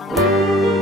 Música